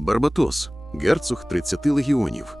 Барбатос, герцог 30 легіонів.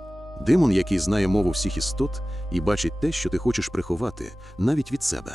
Демон, який знає мову всіх істот і бачить те, що ти хочеш приховати, навіть від себе.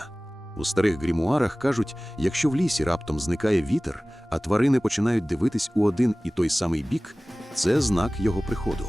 У старих грімуарах кажуть, якщо в лісі раптом зникає вітер, а тварини починають дивитись у один і той самий бік, це знак його приходу.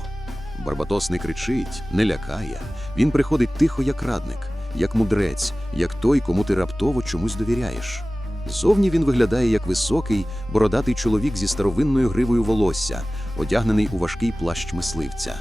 Барбатос не кричить, не лякає. Він приходить тихо, як радник, як мудрець, як той, кому ти раптово чомусь довіряєш. Зовні він виглядає як високий, бородатий чоловік зі старовинною гривою волосся, одягнений у важкий плащ мисливця.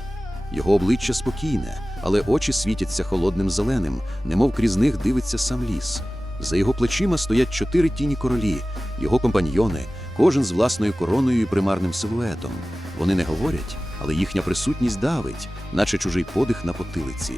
Його обличчя спокійне, але очі світяться холодним зеленим, немов крізь них дивиться сам ліс. За його плечима стоять чотири тіні королі, його компаньйони, кожен з власною короною і примарним силуетом. Вони не говорять, але їхня присутність давить, наче чужий подих на потилиці.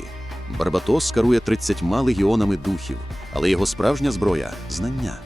Барбатос керує 30 легіонами духів, але його справжня зброя знання.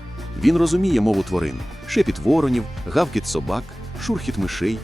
Він розуміє мову тварин, шепіт воронів, гавкіт собак, шурхіт мишей.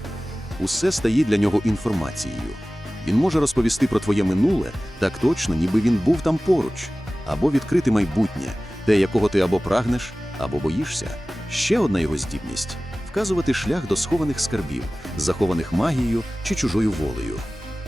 Усе стає для нього інформацією. Він може розповісти про твоє минуле так точно, ніби він був там поруч, або відкрити майбутнє, те, якого ти або прагнеш, або боїшся. Ще одна його здібність вказувати шлях до схованих скарбів, захованих магією чи чужою волею.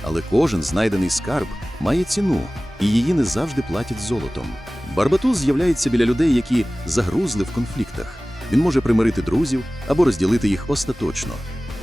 Але кожен знайдений скарб має ціну, і її не завжди платять золотом. Барбатус з'являється біля людей, які загрузли в конфліктах. Він може примирити друзів або розділити їх остаточно.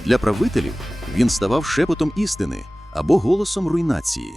Для правителів він ставав шепотом істини або голосом руйнації.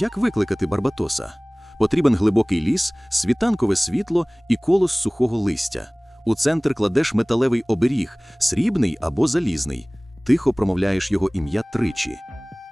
Як викликати Барбатоса? Потрібен глибокий ліс, світанкове світло і колос сухого листя. У центр кладеш металевий оберіг, срібний або залізний. Тихо промовляєш його ім'я тричі.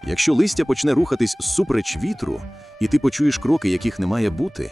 Якщо листя почне рухатись супереч вітру, і ти почуєш кроки, яких не має бути,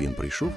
він прийшов.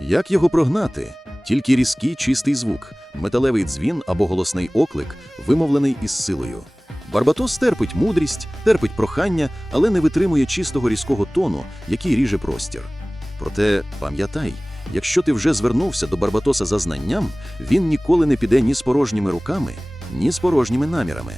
Як його прогнати? Тільки різкий чистий звук, металевий дзвін або голосний оклик, вимовлений із силою. Барбатос терпить мудрість, терпить прохання, але не витримує чистого різкого тону, який ріже простір. Проте пам'ятай, якщо ти вже звернувся до Барбатоса за знанням, він ніколи не піде ні з порожніми руками, ні з порожніми намірами.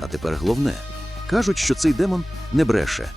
А тепер головне кажуть, що цей демон не бреше,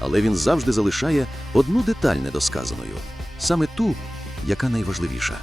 але він завжди залишає одну деталь недосказаною, саме ту, яка найважливіша.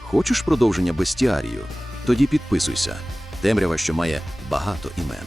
Хочеш продовження бестіарію? Тоді підписуйся. Темрява, що має багато імен.